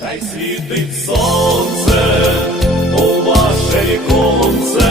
Хай світить сонце у ваше віконце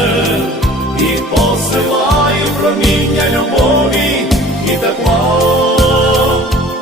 і посилає проміння любові і тепла.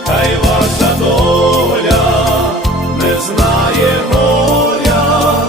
Хай ваша доля не знає горя,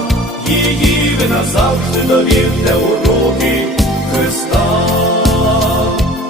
її ви назавжди довірте у руки Христа.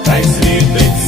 Хай світить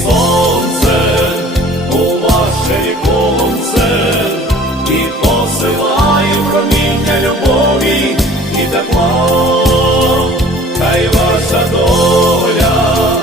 Ваша доля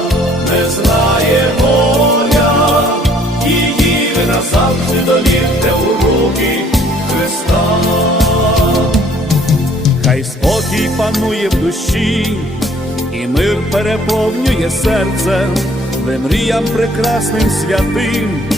не знає горя, її ви назавжди довірте у руки Христа. Хай спокій панує в душі, і мир переповнює серце, ви мріям прекрасним святим,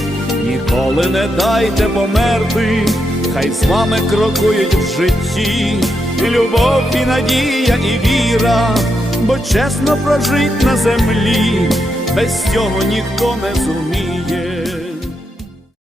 ніколи не дайте померти, хай з вами крокують в житті, і любов, і надія, і віра, бо чесно прожить на землі, без цього ніхто не зуміє.